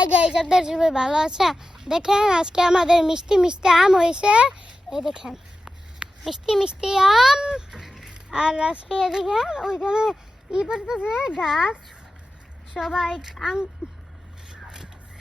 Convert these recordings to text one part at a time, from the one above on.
আপনার সবাই ভালো আছে। দেখেন আজকে আমাদের মিষ্টি মিষ্টি আম হয়েছে। এই দেখেন, মিষ্টি মিষ্টি আম। আর আজকে দেখেন ওইখানে ই পড়তেছে, গাছ। সবাই আম,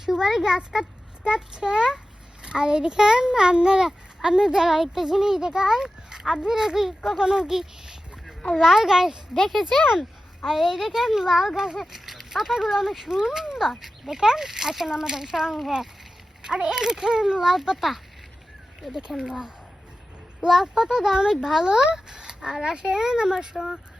সুপারি গাছ কাট, কাটছে। আর এই দেখেন আপনারা, আপনাদের আরেকটা জিনিস দেখায় আপনারা কি কখনো কি লাল গাছ দেখেছেন? আর এই দেখেন লাল গাছের পাতাগুলো অনেক সুন্দর। দেখেন? আসেন আমাদের সঙ্গে। আর এই দেখেন লাল পাতা। এই দেখেন লাল। লাল পাতাটা অনেক ভালো। আর আসেন আমার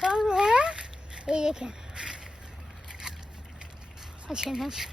সঙ্গে এই দেখেন। আসেন আসেন।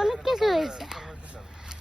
অনেক কিছু হয়েছে।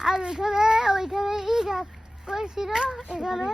আর ওইখানে ওইখানে ই গাছ করেছিল। এখানে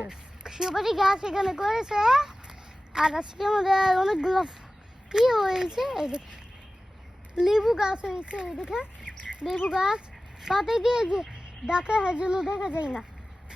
সুপারি গাছ এখানে করেছে। আর আজকে আমাদের অনেকগুলো কি হয়েছে, এই লেবু গাছ হয়েছে, এই দেখে? লেবু গাছ, পাতে দিয়ে যে ডাকে হার জন্য দেখা যায় না।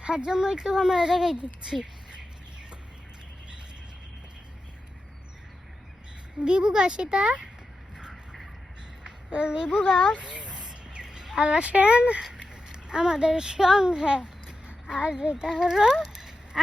হার জন্য একটু আমরা দেখাই দিচ্ছি। লেবু গাছ এটা। লেবু গাছ, আর আসেন আমাদের সঙ্গে। আর এটা হলো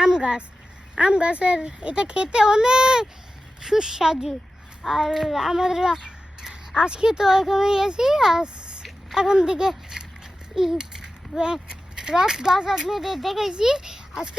আম গাছ। আম গাছের, এটা খেতে অনেক সুস্বাদু। আর আমাদের আজকে তো এখানে এসি আর এখন থেকে রাত গাছ আপনাদের দেখেছি আজকে